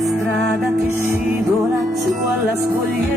strada che scivola giù alla scogliera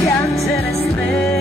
piangere stelle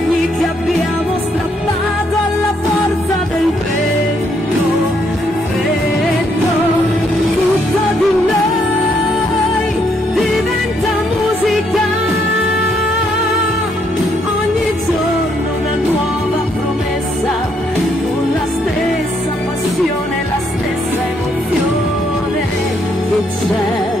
c'è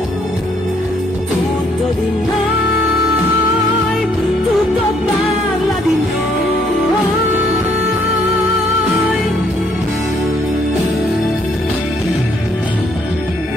tutto di noi tutto parla di noi.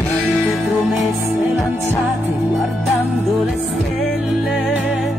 Tante promesse lanciate guardando le stelle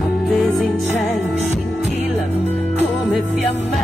attese in cielo scintillano come fiamme.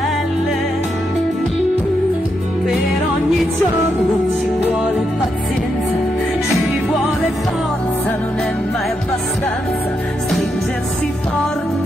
diciamo ci vuole pazienza, ci vuole forza, non è mai abbastanza stringersi forte.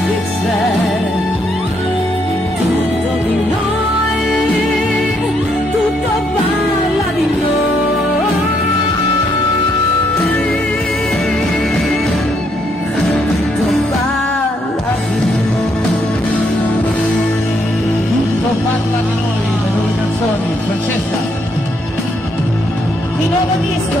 il nuovo disco,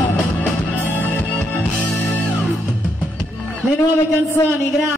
le nuove canzoni, grazie.